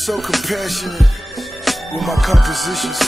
so compassionate with my compositions.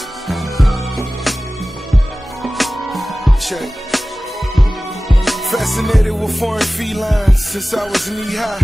Check. Fascinated with foreign felines since I was knee high.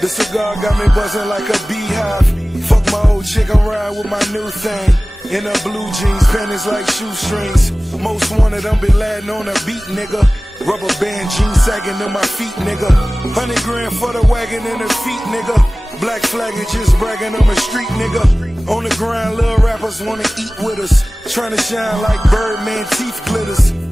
The cigar got me buzzing like a beehive. Fuck my old chick, I'm riding with my new thing. In her blue jeans, panties like shoestrings. Most wanted, I'm bin Laden on a beat, nigga. Rubber band jeans sagging to my feet, nigga. Hundred grand for the wagon and the feet, nigga. Black flag is just bragging on the street, nigga. On the grind, little rappers wanna eat with us. Trying to shine like Birdman teeth glitters.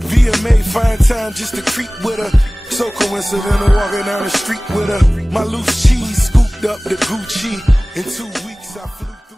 VMA find time just to creep with her. So coincidental walking down the street with her. My loose cheese scooped up the Gucci. In two weeks I flew.